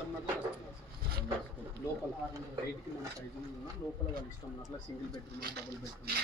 ఇష్టంనట్లు లోపల బయటికి మన సైజులు ఉన్నా లోపల వాళ్ళు ఇష్టం అట్లా సింగిల్ బెడ్రూమ్ డబుల్ బెడ్రూమ్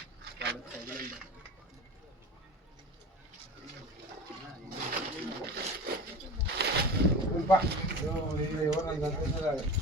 వాళ్ళకి సైజులు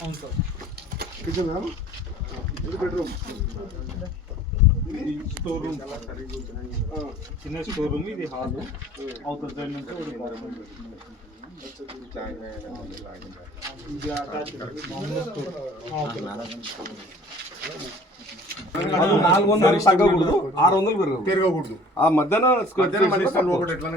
అవును సార్. కిచెన్? ఇది బెడ్రూమ్ స్టోర్ రూమ్ చిన్న స్టోర్ రూమ్ ఇది హాల్ అవుతుంది. నుంచి నాలుగు వందలు తగ్గకూడదు ఆరు వందలు పెరగదు తిరగకూడదు ఆ మధ్యాహ్న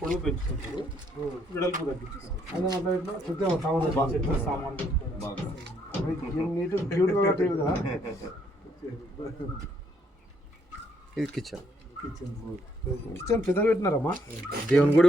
పొడవు పెంచుకుంటారు. విడల్పు తగ్గించుకుంటారు. సామాన్లు ఇది కిచెన్ కిచెన్ పెద్ద పెట్టినారమ్మా దేవుని గుడి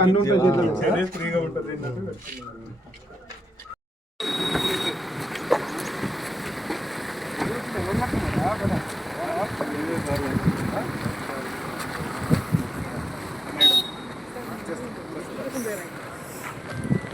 అన్ని ఉంటాయి ఫ్రీగా ఉంటుంది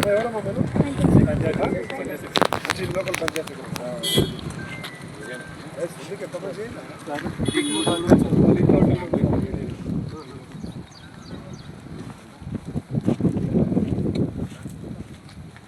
ఎవరమ్మా మీరు లోకల్ పంచాయతీ ఎందుకు ఎంత మంది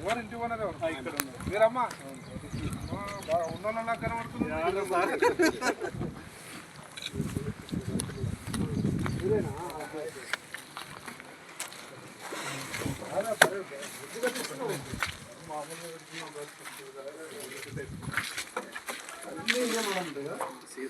ఎవరు ఇంటి ఓనర్ ఎవరు? మీరమ్మా? బాగా ఉన్నోళ్ళ కనబడుతుంది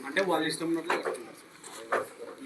అంటే వాళ్ళ ఇష్టం ఉన్నట్లు.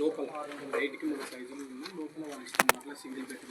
లోపల బయటికి మూడు సైజులు ఉన్నాయి లోపల వాళ్ళ ఇష్టం ఉన్నట్లు సింగిల్ బెడ్రూమ్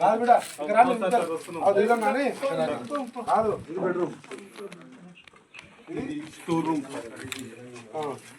కాదు బిడ్డ, ఇక్కడ రండి, ఇద్దరు. అది దిగుదాం కానీ. కాదు ఇది బెడ్రూమ్ ఇది స్టోర్ రూమ్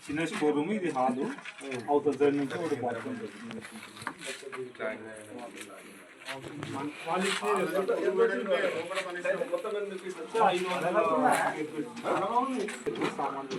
చిన్న స్టోర్ రూమ్ ఇది హాల్ అవుటర్ సైడ్ నుంచి ఒకటి బాత్రూమ్ ఐదు వందల సామాన్లు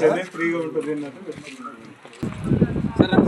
చర్య ఫ్రీగా ఉంటుంది ఏంటంటే పెట్టుకున్నాం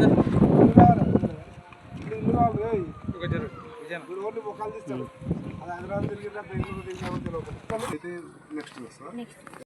సార్ ముఖాలు తీస్తారు అది హైదరాబాద్ బెంగళూరు అయితే నెక్స్ట్ సార్